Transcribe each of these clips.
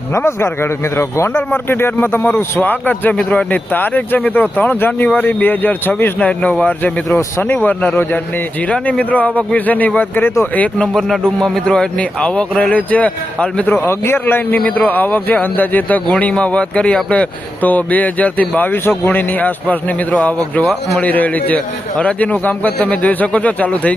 નમસ્કાર ખેડૂત મિત્રો. ગોંડલ માર્કેટ યાર્ડમાં તમારું સ્વાગત છે મિત્રો. આજની તારીખ છે મિત્રો ત્રણ જાન્યુઆરી બે હજાર છવ્વીસના આજનો વાર છે મિત્રો. શનિવારના રોજ આજની જીરાની મિત્રો આવક વિશેની વાત કરીએ તો એક નંબરના ડૂમમાં મિત્રો આજની આવક રહેલી છે. હાલ મિત્રો અગિયાર લાઇનની મિત્રો આવક છે. અંદાજિત ગુણીમાં વાત કરીએ આપણે તો બે હજારથી બાવીસો ગુણીની આસપાસની મિત્રો આવક જોવા મળી રહેલી છે. હરાજીનું કામકાજ તમે જોઈ શકો છો. ચાલુ થઈ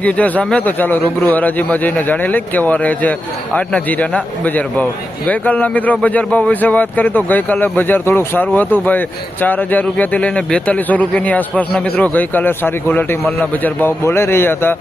ગયું છે સામે. તો ચાલો રૂબરૂ હરાજીમાં જઈને જાણી લઈ કેવા રહે છે આજના જીરાના બજાર ભાવ. ગઈકાલના મિત્રો બજાર ભાવ વિશે વાત કરી તો ગઈકાલે બજાર થોડુંક સારું હતું ભાઈ. ચાર હજાર રૂપિયાથી લઈને બેતાલીસો રૂપિયાની આસપાસના મિત્રો ગઈકાલે સારી ક્વોલિટી માલના બજાર ભાવ બોલાઈ રહ્યા હતા.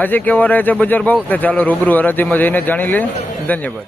આજે કેવા રહે છે બજાર ભાવ? તે ચાલો રૂબરૂ હરાજીમાં જઈને જાણી લઈએ. ધન્યવાદ.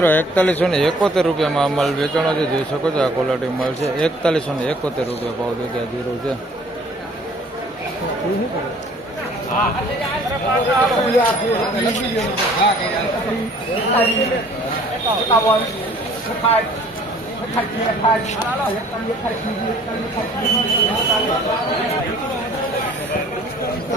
તો એકતાલીસો ને એકોતેર રૂપિયામાં માલ વેચાણો છે. જોઈ શકો છો, આ ક્વોલિટી માલ છે. એકતાલીસો ને એકોતેર રૂપિયા ભાવ દીધો છે.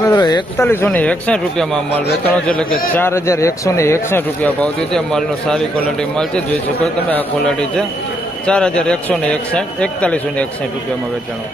મિત્રો એકતાલીસો ને એકસઠ રૂપિયામાં માલ વેચાણો છે, એટલે કે ચાર હજાર એકસો ને એકસઠ રૂપિયા ભાવથી છે. માલનો સારી ક્વોલિટી માલ છે, જોઈ શકો તમે, આ ક્વોલિટી છે. ચાર હજાર એકસો ને એકસઠ એકતાલીસો ને એકસઠ રૂપિયામાં વેચાણો.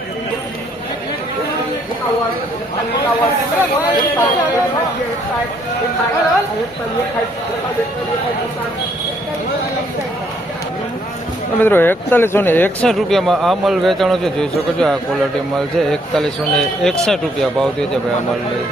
મિત્રો એકતાલીસો ને એકસઠ રૂપિયામાં આ માલ વેચાણો છે. જોઈ શકો છો, આ ક્વોલિટી માલ છે. એકતાલીસો ને એકસઠ રૂપિયા ભાવ થયો છે ભાઈ આ માલ લઈ.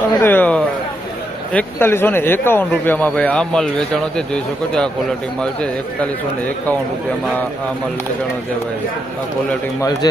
તમે તો એકતાલીસો ને એકાવન રૂપિયામાં ભાઈ આ માલ વેચાણો છે. જોઈ શકો છો આ ક્વોલિટી માલ છે. એકતાલીસો ને એકાવન રૂપિયામાં આ માલ વેચાણો છે ભાઈ. આ ક્વોલિટી માલ છે.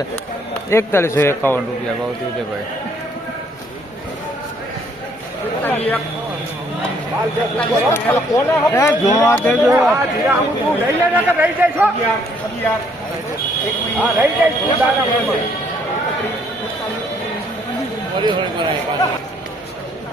એકતાલીસો એકાવન રૂપિયા ભાવ થયું છે ભાઈ.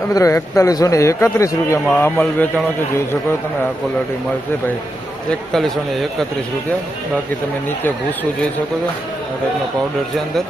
તો મિત્રો એકતાલીસો ને એકત્રીસ રૂપિયામાં આ માલ વેચાણો છે જોઈ શકો છો તમે આ ક્વોલિટી માલ છે ભાઈ એકતાલીસો ને એકત્રીસ રૂપિયા બાકી તમે નીચે ભૂસું જોઈ શકો છો આ ટાઈપનો પાવડર છે અંદર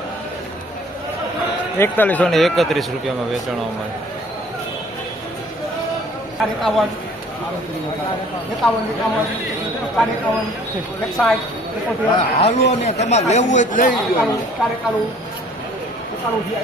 એકતાલીસો ને એકત્રીસ રૂપિયામાં વેચાણો અમારે હાલો ને તમારે લેવું હોય લઈ એકતાલીસ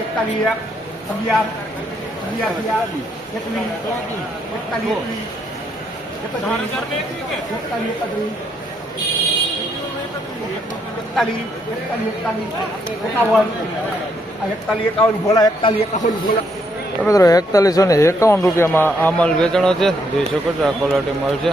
એકતાલીસ મિત્રો એકતાલીસો ને એકાવન રૂપિયામાં આ માલ વેચાણો છે. જોઈ શકો છો આ ક્વોલિટી માલ છે.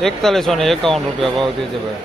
એકતાલીસો ને એકાવન રૂપિયા ભાવ થયું છે ભાઈ.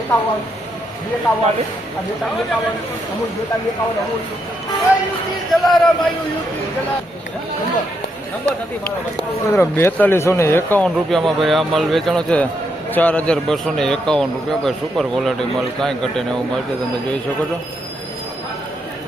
એકાવન એકાવન એકાવન બેતાલીસ ને એકાવન રૂપિયામાં ભાઈ આ માલ વેચાણો છે. ચાર હજાર બસો ને એકાવન રૂપિયા. ભાઈ સુપર ક્વોલિટી માલ કાંઈ ઘટે ને એવું છે તમે જોઈ શકો છો.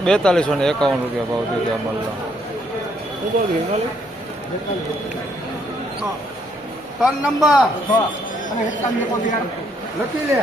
બેતાલીસો ને એકાવન રૂપિયા ભાવ થયો આ માલનો. ત્રણ નંબર. અને લખી લે.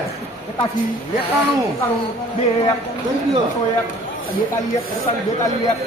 એકાસી. એકાણું. એકાણું. બે એક. બસો એક. બેતાલીસ એક. અડતાલીસ બેતાલીસ એક.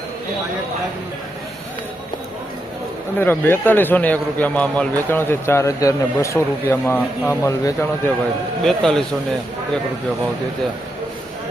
મિત્રો બેતાલીસો ને એક રૂપિયામાં આ માલ વેચાણો છે ચાર હજાર ને બસો રૂપિયામાં આ માલ વેચાણો છે ભાઈ બેતાલીસો ને એક રૂપિયા ભાવ થયો છે.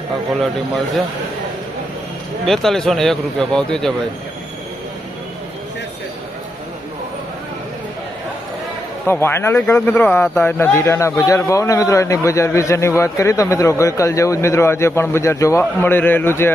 આ ક્વોલિટી માલ છે. બેતાલીસો ને એક રૂપિયા ભાવ થયો છે ભાઈ. તો ફાઇનલી ખેડૂત મિત્રો, આ હતા આજના ધીરાના બજાર ભાવ ને મિત્રો, આજની બજાર વિશેની વાત કરી તો મિત્રો, ગઈકાલ જેવું જ મિત્રો આજે પણ બજાર જોવા મળી રહેલું છે.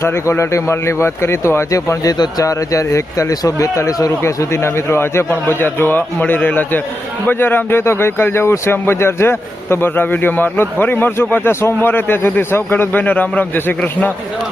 સારી ક્વોલિટી માલની વાત કરી તો આજે પણ જઈએ તો ચાર હજાર એકતાલીસો બેતાલીસો રૂપિયા સુધીના મિત્રો આજે પણ બજાર જોવા મળી રહેલા છે. બજાર આમ જોઈએ તો ગઈકાલ જેવું સેમ બજાર છે. તો બસ આ વિડીયોમાં આટલું જ. ફરી મળશું પાછા સોમવારે. ત્યાં સુધી સૌ ખેડૂતભાઈને રામ રામ. જય શ્રી કૃષ્ણ.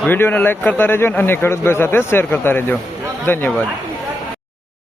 વિડીયોને લાઇક કરતા રહેજો અને અન્ય ખેડૂતભાઈ સાથે શેર કરતા રહેજો. ધન્યવાદ.